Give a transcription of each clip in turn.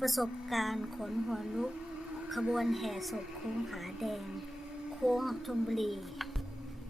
ประสบการณ์ขนหัวลุก ขบวนแห่ศพโค้งผาแดง โค้งชลบุรี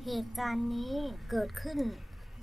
เหตุการณ์นี้เกิดขึ้น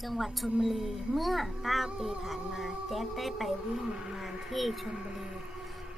จังหวัดชลบุรีเมื่อ 9 ปีผ่านมาแจ็คได้ไปวิ่งงานที่ชลบุรี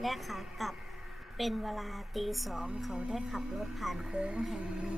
และขากลับเป็นเวลาตีสองเขาได้ขับรถผ่านโค้งแห่งหนึ่ง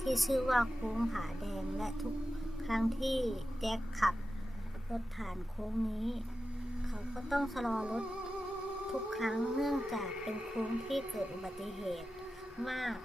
ที่ชื่อว่าโค้งผาแดงและทุกครั้งที่แจ็คขับรถผ่านโค้งนี้ เขาก็ต้องชะลอรถ ทุกครั้งเนื่องจากเป็นโค้งที่เกิดอุบัติเหตุ มาก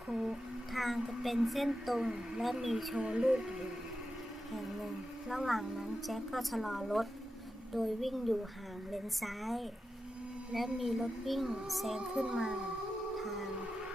โค้งทางจะเป็นเส้นตรงและมีโชว์ลูกอยู่แห่งหนึ่ง ระหว่างนั้นแจ็คก็ชะลอรถ โดยวิ่งอยู่ห่างเลนซ้าย และมีรถวิ่งแซงขึ้นมา ทาง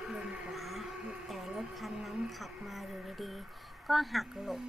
เลนขวาแต่รถคันนั้นขับมาอยู่ดีๆ ก็หักหลบ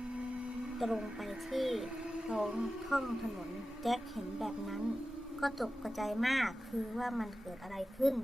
ตรงไปที่ท้องท่องถนนแจ็คเห็นแบบนั้น ก็ตกใจมากคือว่ามันเกิดอะไรขึ้น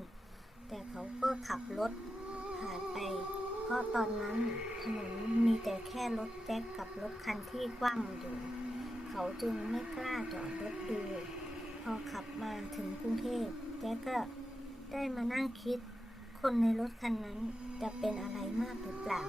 แต่เขาก็ขับรถผ่านไป เพราะตอนนั้นถนนมีแต่แค่รถแจ็คกับรถคันที่กว้างอยู่ เขาจึงไม่กล้าจอดรถดู พอขับมาถึงกรุงเทพแจ็คก็ได้มานั่งคิด คนในรถคันนั้นจะเป็นอะไรมากหรือเปล่า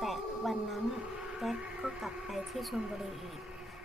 แต่วันนั้นแจ็คก็กลับไปที่ชลบุรีอีก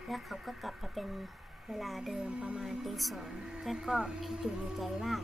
และเขาก็กลับมาเป็น เวลาเดิมประมาณตีสองแจ็คก็คิดอยู่ในใจว่า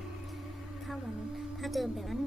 ถ้าวันถ้าเจอแบบนั้น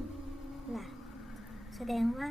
ล่ะ แสดงว่า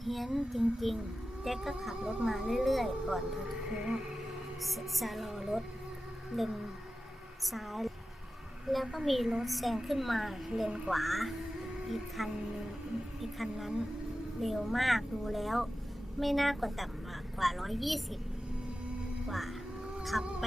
เฮี้ยนจริงๆแจ็คก็ขับรถมาเรื่อยๆ ก่อนถึงโค้งสชะลอรถเลนซ้าย แล้วก็มีรถแซงขึ้นมาเลนขวา อีกคันอีกคันนั้นเร็วมากดูแล้ว ไม่น่ากว่าต่ำกว่า 120 กว่า ขับไป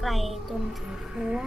ไกลจนถึงโค้ง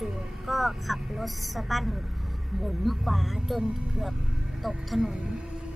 จู่ๆก็ขับรถสะบั้นหมุนขวาจนเกือบตกถนน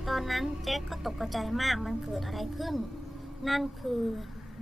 ตอนนั้นแจ็คก็ตกกระจมากมันเกิดอะไรขึ้น นั่นคือ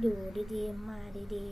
อยู่ดีๆ มาดี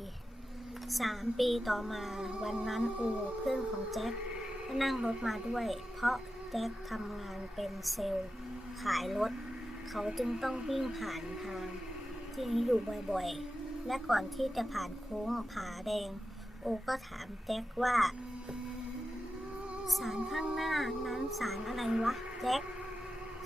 ๆสามปีต่อมาวันนั้นอูเพื่อนของแจ็คก็นั่งรถมาด้วย เพราะแจ็คทำงานเป็นเซลล์ขายรถ เขาจึงต้องวิ่งผ่านทาง ที่นี้อยู่บ่อยๆ และก่อนที่จะผ่านโค้งผาแดง โอก็ถามแจ็คว่า สารข้างหน้านั้นสารอะไรวะ แจ็ค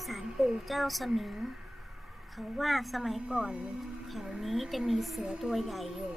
สารปู่เจ้าสมิง เขาว่าสมัยก่อน แถวนี้จะมีเสือตัวใหญ่อยู่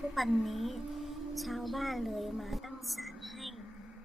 ทุกวันนี้ ชาวบ้านเลยมาตั้งศาลให้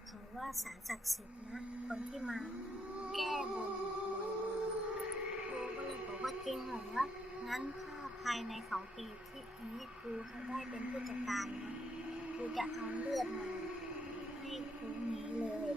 เขาว่าศาลศักดิ์สิทธิ์นะ คนที่มาแก้บนบ่อยๆโอก็เลยบอกว่าจริงเหรองั้นถ้า ภายในสองปีที่นี้กูจะได้เป็นผู้จัดการนะกูจะเอาเลือดมาให้คูนี้เลย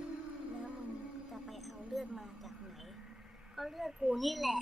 แล้วมึงจะไปเอาเลือดมาจากไหน ก็เลือดกูนี่แหละ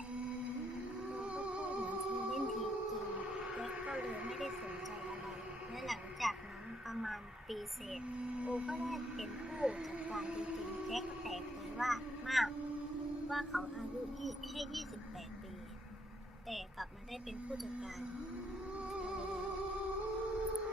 โอก็พูดเหมือนทีเล่นทีจริงแจ็คก็เลยไม่ได้สนใจอะไรและหลังจากนั้นประมาณปีเศษโอก็ได้เป็นผู้จัดการจริงๆแจ็คก็แปลกใจว่ามาก ว่าเขาอายุยี่แค่28ปี แต่กลับมาได้เป็นผู้จัดการ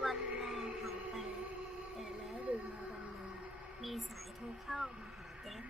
วันเวลาผ่านไป แต่แล้วอยู่มาวันหนึ่งมีสายโทรเข้ามาหาแจ็ค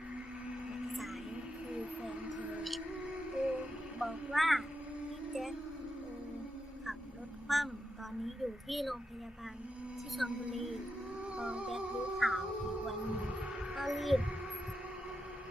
สายคือแฟนเธอโอบอกว่าพี่แจ็คโอขับรถคว่ำตอนนี้อยู่ที่โรงพยาบาลที่ชลบุรีพอแจ็ครู้ข่าวอีกวันหนึ่งก็รีบ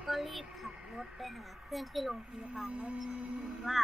ก็รีบขับรถไปหาเพื่อนที่โรงพยาบาลแล้วถามดูว่า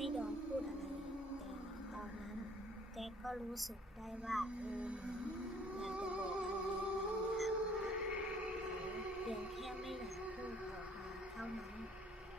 ไม่ยอมพูดอะไร แต่ตอนนั้นแจ็คก็รู้สึกได้ว่าเออเหมือนอยากจะบอกอะไรบางอย่างเพียงแค่ไม่อยากพูดออกมาเท่านั้น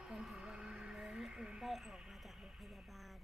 จนถึงวันนี้เอิญได้ออกมาจากโรงพยาบาล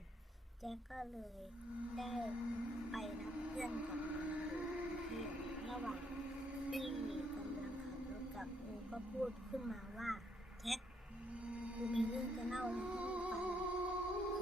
แจ็คก็เลยได้ไปรับเพื่อนกลับมาอยู่กรุงเทพระหว่างที่กำลังขับรถกลับเอก็พูดขึ้นมาว่าแจ็คกูมีเรื่องจะเล่าให้ฟัง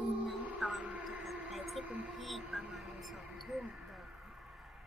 คืนนั้นตอนจะกลับไปที่กรุงเทพประมาณสองทุ่มบอก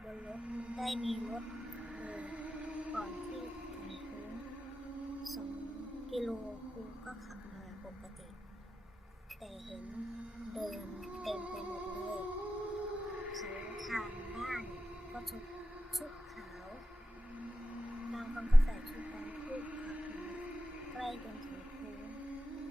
บนรถได้มีรถเลยก่อนที่ถึงโค้งสองกิโลกูก็ขับมาปกติ แต่เห็นเดินเต็มไปหมดเลยเขาทางบ้านก็ชุดชุดขาวบางคนก็ใส่ชุดบางพูดขับมาใกล้จนถึงโค้ง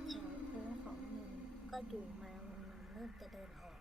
แถวโค้งของ ก็อยู่มาวันหนึ่งเริ่มจะเดินออก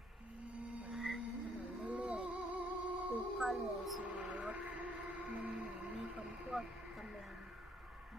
ขวาถนนเรื่อยๆเลยชะลอรถมันเหมือนมีคนพวกกำลัง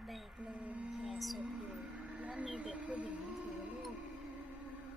แบกโลงแห่ศพอยู่ และมีเด็กผู้หญิงถือลูก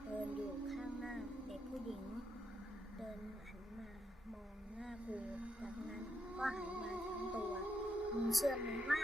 เดินอยู่ข้างหน้าเด็กผู้หญิง เดินหันมามองหน้ากูจากนั้นก็หันมาทั้งตัวมึงเชื่อไหมว่า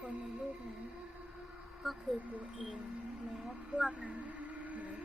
คนในรูปนั้น ก็คือกูเองแล้วพวกนั้น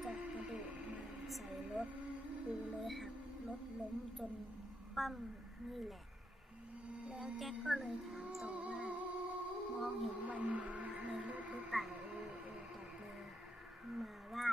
จะกระโดดมาใส่รถกูเลยหักรถล้มจนปั้มนี่แหละ แล้วแจ็คก็เลยถามต่อว่า มองเห็นวันมานะในรูปหรือเปล่าโอโอตอบเลยมาว่า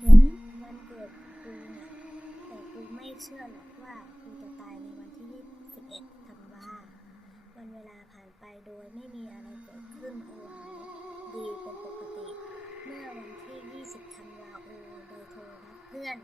เห็นวันเกิดกูนี่ยแต่กูไม่เชื่อหรอกว่ากูจะตายในวันที่ 21ธันวาวันเวลาผ่านไปโดยไม่มีอะไรเกิดขึ้นโอ เมื่อวันที่ 20 ธันวาโอโดยโทรนัดเพื่อน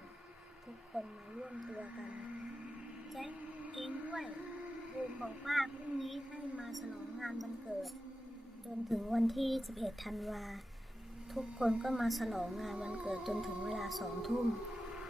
ทุกคนมาร่วมตัวกัน แจ็คเองด้วยบูมบอกว่าพรุ่งนี้ให้มาฉลองงานวันเกิด จนถึงวันที่ 11 ธันวา ทุกคนก็มาฉลองงานวันเกิดจนถึงเวลาสองทุ่ม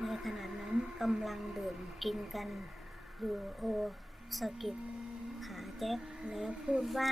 ในขณะนั้นกำลังดื่มกินกันอยู่โอสกิดขาแจ็คแล้วพูดว่า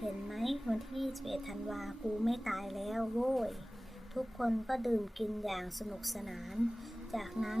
เห็นไหมวันที่11ธันวากูไม่ตายแล้วโว้ย ทุกคนก็ดื่มกินอย่างสนุกสนาน จากนั้น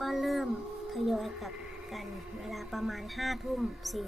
ก็เริ่มทยอยกลับกันเวลาประมาณ5ทุ่ม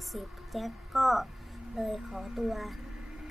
40 แจ็คก็เลยขอตัว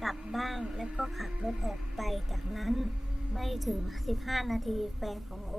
กลับบ้านแล้วก็ขับรถออกไป จากนั้นไม่ถึง 15 นาทีแฟนของโอ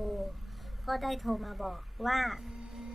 ก็ได้โทรมาบอกว่า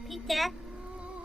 พี่แจ็ค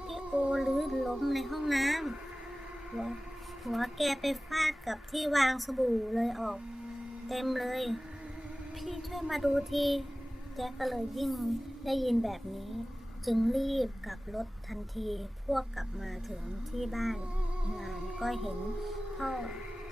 พี่โอลื่นล้มในห้องน้ำ หัวแกไปฟาดกับที่วางสบู่เลยออก เต็มเลย พี่ช่วยมาดูทีแจ็คก็เลยยิ่งได้ยินแบบนี้ จึงรีบกลับรถทันทีพวกกลับมาถึงที่บ้านงานก็เห็นพ่อ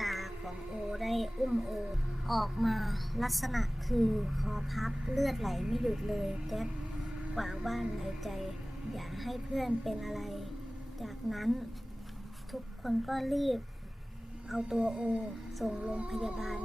ตาของโอได้อุ้มโอ ออกมาลักษณะคือคอพับเลือดไหลไม่หยุดเลยแจ็คกว่าบ้านในใจ อย่าให้เพื่อนเป็นอะไร จากนั้น ทุกคนก็รีบ เอาตัวโอ ส่งโรงพยาบาล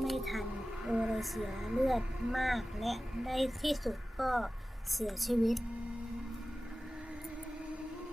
ไม่ทันโอเลยเสียเลือดมากและได้ที่สุดก็เสียชีวิต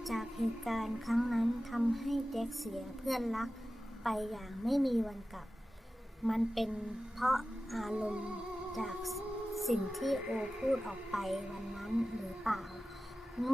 จากเหตุการณ์ครั้งนั้นทำให้แจ็คเสียเพื่อนรักไปอย่างไม่มีวันกลับ มันเป็นเพราะอารมณ์จากสิ่งที่โอพูดออกไปวันนั้นหรือเปล่า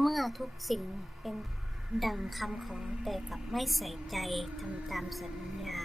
เมื่อทุกสิ่งเป็น ดังคำขอแต่กลับไม่ใส่ใจทำตามสัญญา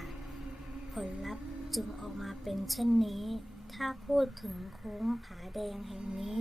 ผลลัพธ์จึงออกมาเป็นเช่นนี้ ถ้าพูดถึงโค้งผาแดงแห่งนี้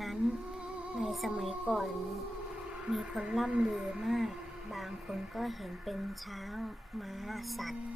นั้นในสมัยก่อน มีคนล่ำลือมาก บางคนก็เห็นเป็นช้างม้าสัตว์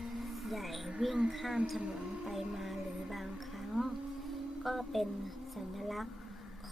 ใหญ่วิ่งข้ามถนนไปมาหรือบางครั้ง ก็เป็นสัญลักษณ์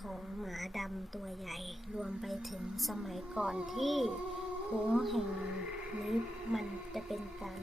ของหมาดำตัวใหญ่ รวมไปถึงสมัยก่อนที่โค้งแห่งนี้มันจะเป็นการ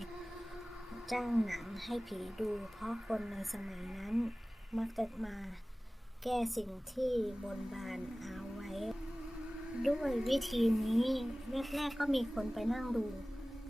จ้างหนังให้ผีดู เพราะคนในสมัยนั้นมักจะมาแก้สิ่งที่บนบานเอาไว้ ด้วยวิธีนี้แรกๆก็มีคนไปนั่งดู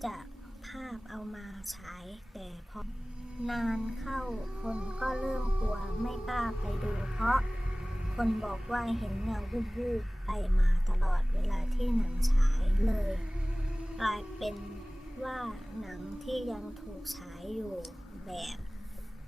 จากภาพเอามาฉายแต่พอนานเข้าคนก็เริ่มกลัวไม่กล้าไปดูเพราะ คนบอกว่าเห็นเงาวูบๆไปมาตลอดเวลาที่หนังฉายเลย กลายเป็นว่าหนังที่ยังถูกฉายอยู่แบบ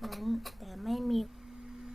นั้นแต่ไม่มี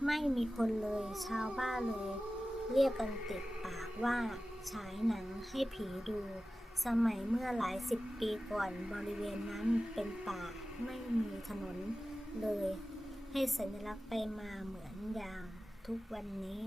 ไม่มีคนเลยชาวบ้านเลย เรียกกันติดปากว่าฉายหนังให้ผีดู สมัยเมื่อหลายสิบปีก่อนบริเวณนั้นเป็นป่าไม่มีถนนเลย ให้สัญลักษณ์ไปมาเหมือนอย่าง ทุกวันนี้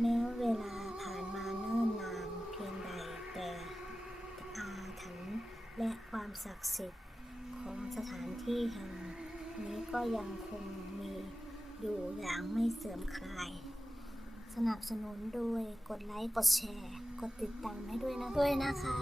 แม้เวลาผ่านมาเนิ่นนานเพียงใดแต่อาถรรพ์และความศักดิ์สิทธิ์ของสถานที่แห่งนี้ก็ยังคงมีอยู่อย่างไม่เสื่อมคลาย สนับสนุนโดยกดไลค์ กดแชร์ กดติดตามให้ด้วยนะด้วยนะคะ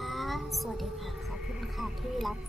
สวัสดีค่ะขอบคุณค่ะที่รับ